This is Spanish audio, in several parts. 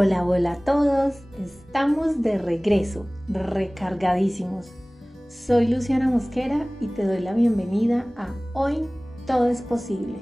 Hola, hola a todos. Estamos de regreso, recargadísimos. Soy Luciana Mosquera y te doy la bienvenida a Hoy Todo es Posible,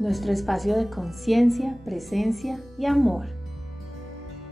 nuestro espacio de conciencia, presencia y amor.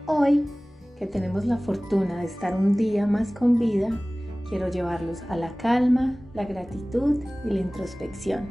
Hoy, que tenemos la fortuna de estar un día más con vida, quiero llevarlos a la calma, la gratitud y la introspección.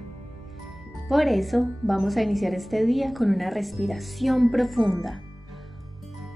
Por eso vamos a iniciar este día con una respiración profunda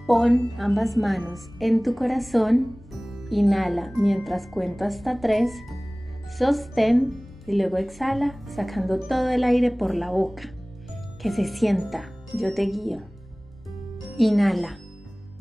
Pon ambas manos en tu corazón, inhala mientras cuento hasta tres, sostén y luego exhala sacando todo el aire por la boca. Que se sienta, yo te guío. Inhala.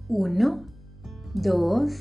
Uno, dos,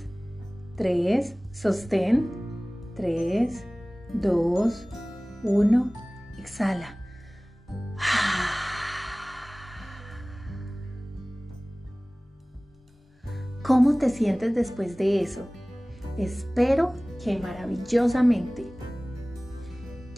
tres, sostén. Tres, dos, uno, exhala. ¿Cómo te sientes después de eso? Espero que maravillosamente.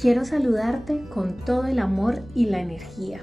Quiero saludarte con todo el amor y la energía.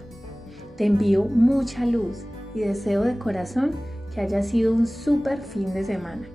Te envío mucha luz y deseo de corazón que haya sido un súper fin de semana.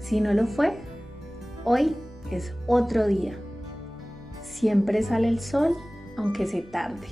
Si no lo fue, hoy es otro día. Siempre sale el sol, aunque se tarde.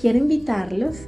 Quiero invitarlos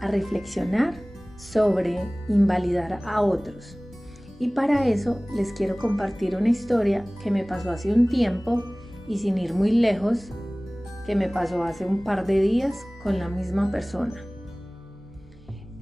a reflexionar sobre invalidar a otros. Y para eso les quiero compartir una historia que me pasó hace un tiempo y sin ir muy lejos, que me pasó hace un par de días con la misma persona.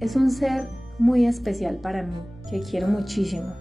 Es un ser muy especial para mí, que quiero muchísimo.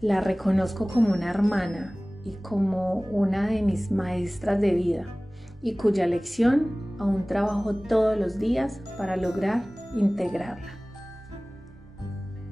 La reconozco como una hermana y como una de mis maestras de vida y cuya lección aún trabajo todos los días para lograr integrarla.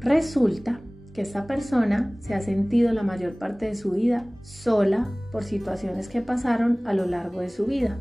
Resulta que esta persona se ha sentido la mayor parte de su vida sola por situaciones que pasaron a lo largo de su vida,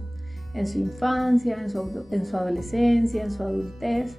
en su infancia, en su, en su adolescencia, en su adultez,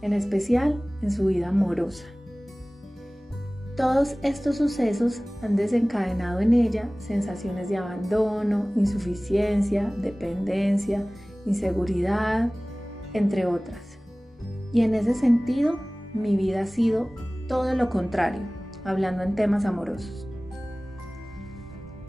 en especial en su vida amorosa. Todos estos sucesos han desencadenado en ella sensaciones de abandono, insuficiencia, dependencia, inseguridad, entre otras. Y en ese sentido, mi vida ha sido todo lo contrario, hablando en temas amorosos.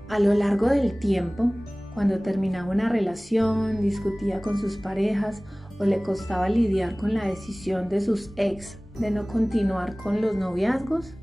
A lo largo del tiempo, cuando terminaba una relación, discutía con sus parejas o le costaba lidiar con la decisión de sus ex de no continuar con los noviazgos,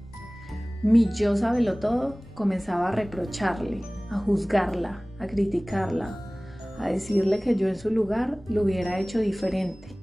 mi yo sabelo todo comenzaba a reprocharle, a juzgarla, a criticarla, a decirle que yo en su lugar lo hubiera hecho diferente,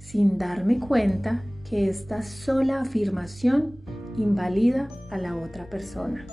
sin darme cuenta que esta sola afirmación invalida a la otra persona.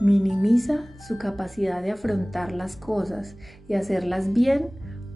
Minimiza su capacidad de afrontar las cosas y hacerlas bien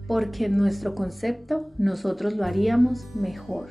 porque en nuestro concepto nosotros lo haríamos mejor.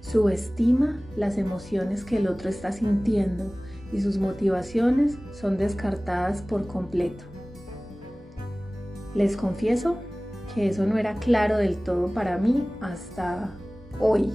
Subestima las emociones que el otro está sintiendo y sus motivaciones son descartadas por completo. Les confieso que eso no era claro del todo para mí hasta hoy.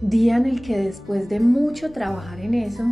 Día en el que después de mucho trabajar en eso,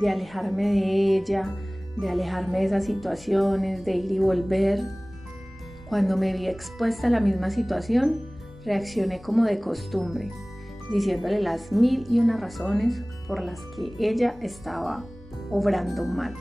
de alejarme de ella, de alejarme de esas situaciones, de ir y volver, cuando me vi expuesta a la misma situación, reaccioné como de costumbre, diciéndole las mil y una razones por las que ella estaba obrando mal.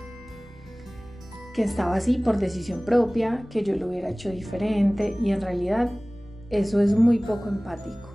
Que estaba así por decisión propia, que yo lo hubiera hecho diferente y en realidad eso es muy poco empático.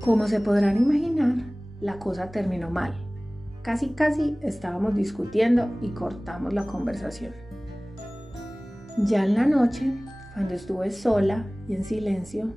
Como se podrán imaginar, la cosa terminó mal. Casi casi estábamos discutiendo y cortamos la conversación. Ya en la noche cuando estuve sola y en silencio,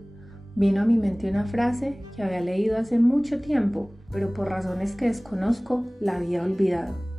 vino a mi mente una frase que había leído hace mucho tiempo, pero por razones que desconozco la había olvidado.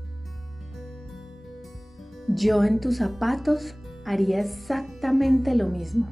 Yo en tus zapatos haría exactamente lo mismo.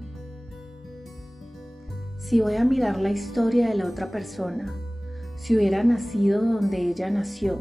Si voy a mirar la historia de la otra persona, si hubiera nacido donde ella nació,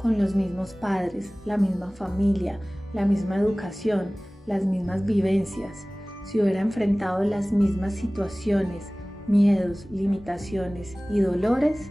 con los mismos padres, la misma familia, la misma educación, las mismas vivencias, si hubiera enfrentado las mismas situaciones, miedos, limitaciones y dolores,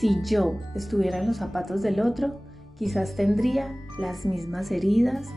si yo estuviera en los zapatos del otro, quizás tendría las mismas heridas,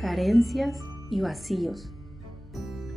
carencias y vacíos.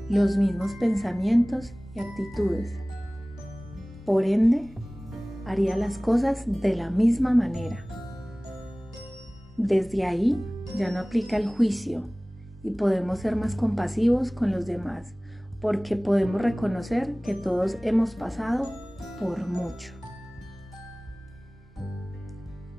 los mismos pensamientos y actitudes. Por ende, haría las cosas de la misma manera. Desde ahí ya no aplica el juicio y podemos ser más compasivos con los demás porque podemos reconocer que todos hemos pasado por mucho.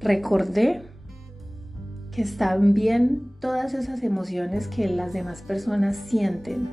Recordé que están bien todas esas emociones que las demás personas sienten,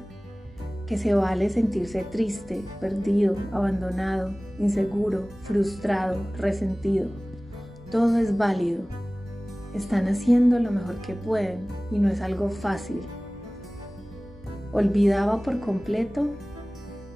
que se vale sentirse triste, perdido, abandonado, inseguro, frustrado, resentido. Todo es válido. Están haciendo lo mejor que pueden y no es algo fácil. Olvidaba por completo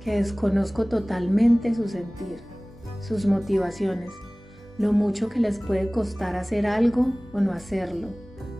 que desconozco totalmente su sentir, sus motivaciones, lo mucho que les puede costar hacer algo o no hacerlo,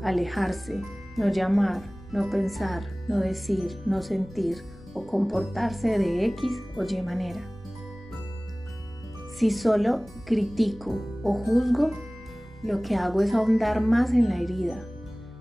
alejarse, no llamar, no pensar, no decir, no sentir, o comportarse de X o Y manera. Si solo critico o juzgo, lo que hago es ahondar más en la herida,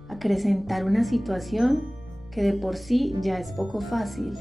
acrecentar una situación que de por sí ya es poco fácil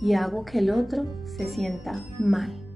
y hago que el otro se sienta mal.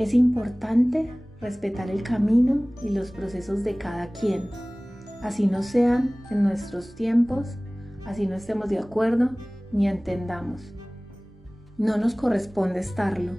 Es importante respetar el camino y los procesos de cada quien, así no sean en nuestros tiempos así no estemos de acuerdo ni entendamos. No nos corresponde estarlo,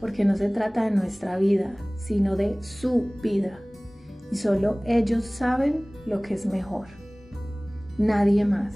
porque no se trata de nuestra vida, sino de su vida. Y solo ellos saben lo que es mejor. Nadie más.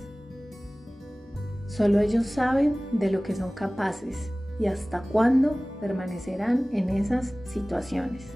Solo ellos saben de lo que son capaces y hasta cuándo permanecerán en esas situaciones.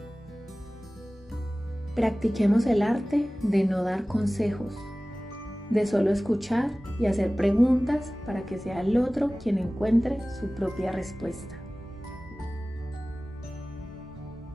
Practiquemos el arte de no dar consejos, de solo escuchar y hacer preguntas para que sea el otro quien encuentre su propia respuesta.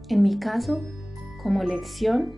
En mi caso, como lección,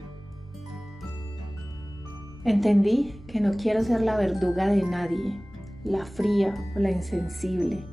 entendí que no quiero ser la verduga de nadie, la fría o la insensible.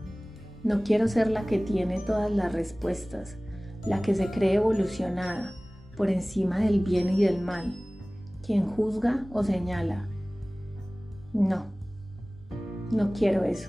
No quiero ser la que tiene todas las respuestas, la que se cree evolucionada por encima del bien y del mal, quien juzga o señala no, no quiero eso.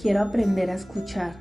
Quiero aprender a escuchar,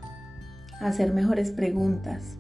a hacer mejores preguntas,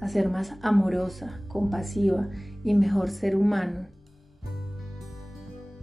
a ser más amorosa, compasiva y mejor ser humano.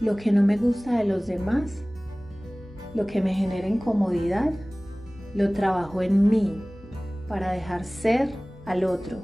Lo que no me gusta de los demás, lo que me genera incomodidad, lo trabajo en mí para dejar ser al otro,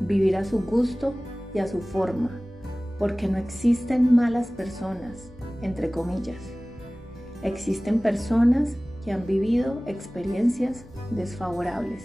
vivir a su gusto y a su forma, porque no existen malas personas, entre comillas. Existen personas que han vivido experiencias desfavorables.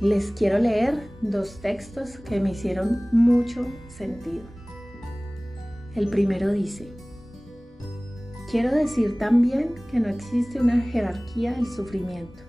Les quiero leer dos textos que me hicieron mucho sentido. El primero dice, quiero decir también que no existe una jerarquía del sufrimiento.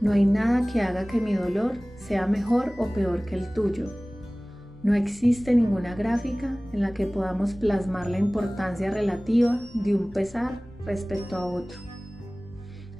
No hay nada que haga que mi dolor sea mejor o peor que el tuyo no existe ninguna gráfica en la que podamos plasmar la importancia relativa de un pesar respecto a otro.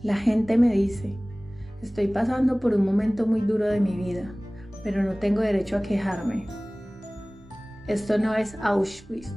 La gente me dice, estoy pasando por un momento muy duro de mi vida, pero no tengo derecho a quejarme. Esto no es Auschwitz.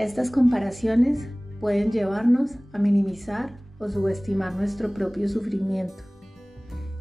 Estas comparaciones pueden llevarnos a minimizar o subestimar nuestro propio sufrimiento.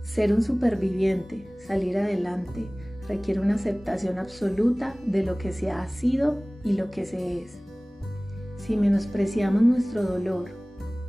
Ser un superviviente, salir adelante, requiere una aceptación absoluta de lo que se ha sido y lo que se es. Si menospreciamos nuestro dolor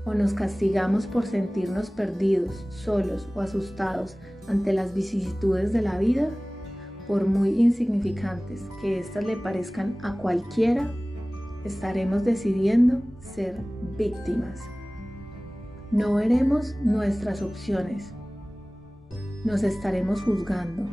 o nos castigamos por sentirnos perdidos, solos o asustados ante las vicisitudes de la vida, por muy insignificantes que éstas le parezcan a cualquiera, estaremos decidiendo ser víctimas. No veremos nuestras opciones. Nos estaremos juzgando,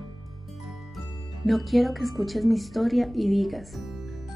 no quiero que escuches mi historia y digas,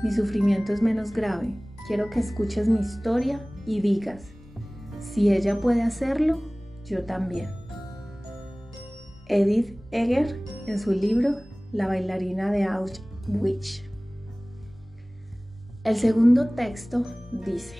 mi sufrimiento es menos grave. Quiero que escuches mi historia y digas, si ella puede hacerlo, yo también. Edith Eger en su libro La bailarina de Auschwitz. El segundo texto dice,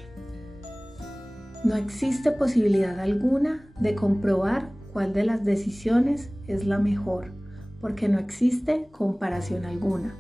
no existe posibilidad alguna de comprobar cuál de las decisiones es la mejor porque no existe comparación alguna.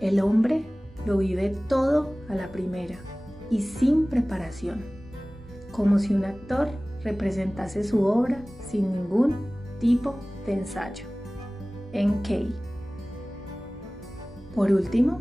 El hombre lo vive todo a la primera y sin preparación, como si un actor representase su obra sin ningún tipo de ensayo. En Key. Por último,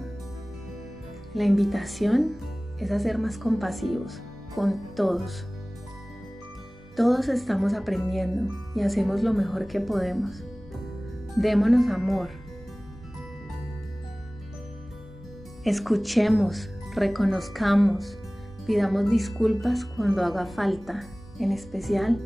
la invitación es a ser más compasivos con todos. Todos estamos aprendiendo y hacemos lo mejor que podemos. Démonos amor. Escuchemos, reconozcamos, pidamos disculpas cuando haga falta, en especial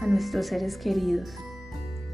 a nuestros seres queridos.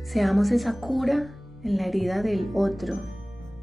Seamos esa cura en la herida del otro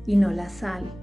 y no la sal.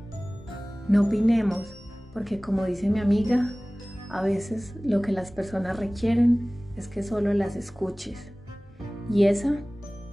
No opinemos, porque como dice mi amiga, a veces lo que las personas requieren es que solo las escuches. Y esa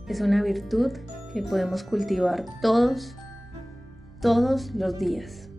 es una virtud que podemos cultivar todos, todos los días.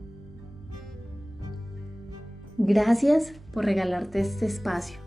Gracias por regalarte este espacio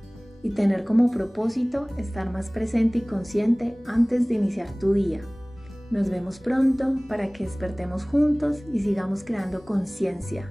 y tener como propósito estar más presente y consciente antes de iniciar tu día. Nos vemos pronto para que despertemos juntos y sigamos creando conciencia.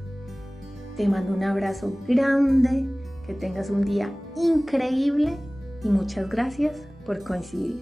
Te mando un abrazo grande, que tengas un día increíble y muchas gracias por coincidir.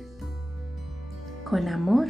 Con amor,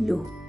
Lu.